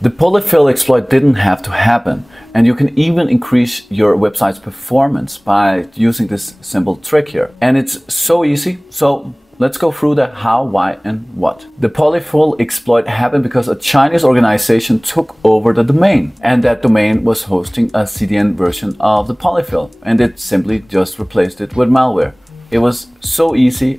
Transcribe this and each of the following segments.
The polyfill exploit didn't have to happen, and you can even increase your website's performance by using this simple trick here. And it's so easy, so let's go through the how, why, and what. The polyfill exploit happened because a Chinese organization took over the domain, and that domain was hosting a CDN version of the polyfill, and it simply just replaced it with malware. It was so easy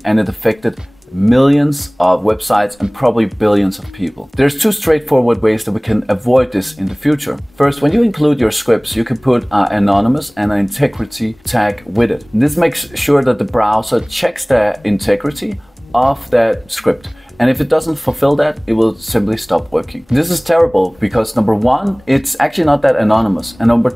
and it affected millions of websites and probably billions of people. There's two straightforward ways that we can avoid this in the future. First, when you include your scripts, you can put an anonymous and an integrity tag with it. This makes sure that the browser checks the integrity of that script and if it doesn't fulfill that, it will simply stop working. This is terrible because number one, it's actually not that anonymous. And number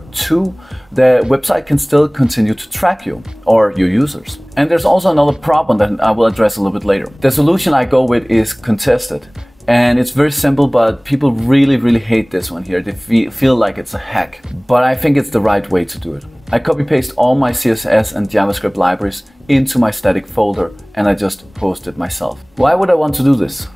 two, the website can still continue to track you or your users. And there's also another problem that I will address a little bit later. The solution I go with is contested. And it's very simple, but people really, really hate this one here. They feel like it's a hack. But I think it's the right way to do it. I copy paste all my CSS and JavaScript libraries into my static folder and I just post it myself. Why would I want to do this?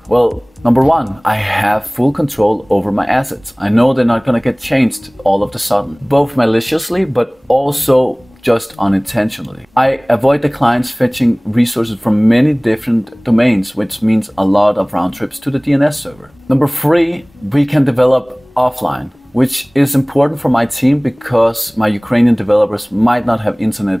Well, number one, I have full control over my assets. I know they're not gonna get changed all of the sudden, both maliciously but also just unintentionally. I avoid the clients fetching resources from many different domains, which means a lot of round trips to the DNS server. Number three, we can develop offline which is important for my team because my Ukrainian developers might not have internet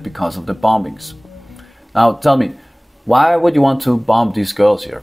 because of the bombings. Now tell me, why would you want to bomb these girls here?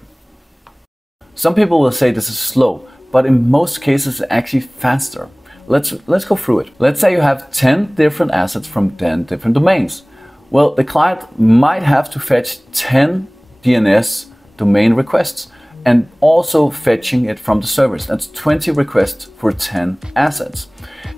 Some people will say this is slow, but in most cases it's actually faster. Let's, let's go through it. Let's say you have 10 different assets from 10 different domains. Well, the client might have to fetch 10 DNS domain requests and also fetching it from the servers. That's 20 requests for 10 assets.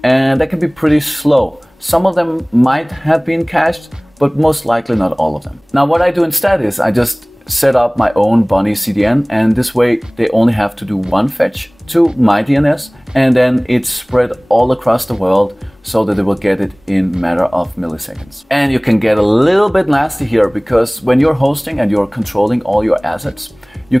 And that can be pretty slow. Some of them might have been cached, but most likely not all of them. Now what I do instead is I just set up my own Bunny CDN and this way they only have to do one fetch to my DNS and then it's spread all across the world so that they will get it in matter of milliseconds. And you can get a little bit nasty here because when you're hosting and you're controlling all your assets, you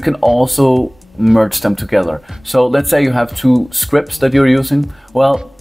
can also merge them together. So let's say you have two scripts that you're using. Well,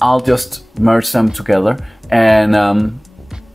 I'll just merge them together and um,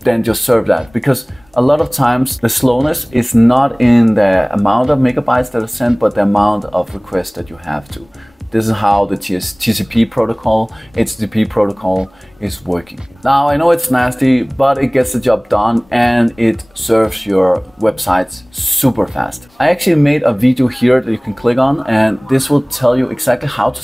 then just serve that because a lot of times the slowness is not in the amount of megabytes that are sent, but the amount of requests that you have to. This is how the TCP protocol, HTTP protocol is working. Now I know it's nasty, but it gets the job done and it serves your websites super fast. I actually made a video here that you can click on and this will tell you exactly how to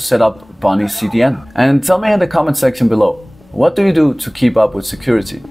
set up Bunny CDN. And tell me in the comment section below, what do you do to keep up with security?